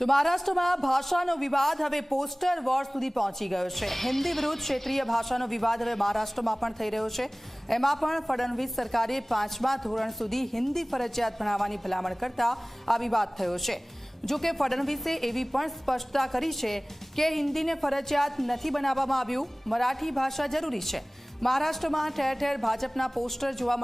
તો મહારાષ્ટ્રમાં ભાષાનો વિવાદ હવે પોસ્ટર વોર સુધી પહોંચી ગયો છે. હિન્દી વિરુદ્ધ ક્ષેત્રીય ભાષાનો વિવાદ હવે મહારાષ્ટ્રમાં પણ થઈ રહ્યો છે. એમાં પણ ફડણવીસ સરકારે પાંચમા ધોરણ સુધી હિન્દી ફરજિયાત ભણાવવાની ભલામણ કરતા આ વિવાદ થયો છે. જો કે ફડણવીસે એવી પણ સ્પષ્ટતા કરી છે કે હિન્દીને ફરજિયાત નથી બનાવવામાં આવ્યું. મરાઠી ભાષા જરૂરી છે. મહારાષ્ટ્રમાં ઠેર ઠેર ભાજપના પોસ્ટર જોવા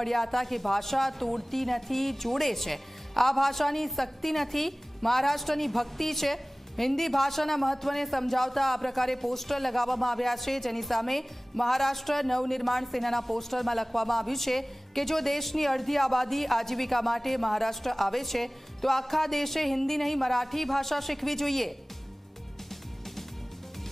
મળ્યા હતા કે ભાષા તોડતી નથી, જોડે છે. આ ભાષાની શક્તિ નથી, મહારાષ્ટ્રની ભક્તિ છે. હિન્દી ભાષાના મહત્વને સમજાવતા આ પ્રકારે પોસ્ટર લગાવવામાં આવ્યા છે, જેની સામે મહારાષ્ટ્ર નવનિર્માણ સેનાના પોસ્ટરમાં લખવામાં આવ્યું છે કે જો દેશની અડધી આબાદી આજીવિકા માટે મહારાષ્ટ્ર આવે છે, તો આખા દેશે હિન્દી નહીં, મરાઠી ભાષા શીખવી જોઈએ.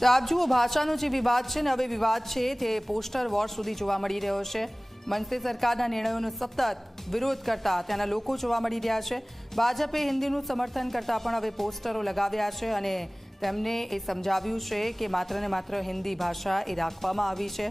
તો આપ જુઓ, ભાષાનો જે વિવાદ છે ને, હવે વિવાદ છે તે પોસ્ટર વોર સુધી જોવા મળી રહ્યો છે. મનસે સરકારના નિર્ણયોનો સતત વિરોધ કરતા ત્યાંના લોકો જોવા મળી રહ્યા છે. ભાજપે હિન્દીનું સમર્થન કરતા પણ હવે પોસ્ટરો લગાવ્યા છે અને તેમને એ સમજાવ્યું છે કે માત્ર ને માત્ર હિન્દી ભાષા એ રાખવામાં આવી છે.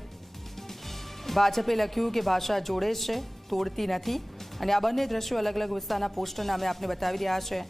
ભાજપે લખ્યું કે ભાષા જોડે છે, તોડતી નથી. અને આ બંને દ્રશ્યો અલગ અલગ વિસ્તારના પોસ્ટરના અમે આપને બતાવી રહ્યા છે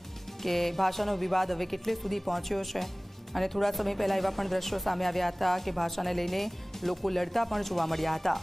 કે ભાષાનો વિવાદ હવે કેટલે સુધી પહોંચ્યો છે. અને થોડા સમય પહેલાં એવા પણ દ્રશ્યો સામે આવ્યા હતા કે ભાષાને લઈને લોકો લડતા પણ જોવા મળ્યા હતા.